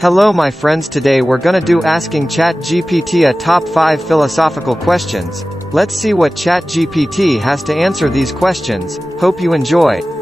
Hello my friends today we're gonna do asking ChatGPT a top 5 philosophical questions. Let's see what ChatGPT has to answer these questions, hope you enjoy.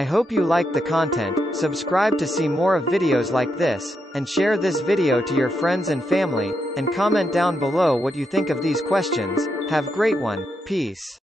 I hope you liked the content, subscribe to see more of videos like this. and share this video to your friends and family, and comment down below what you think of these questions. Have great one. Peace.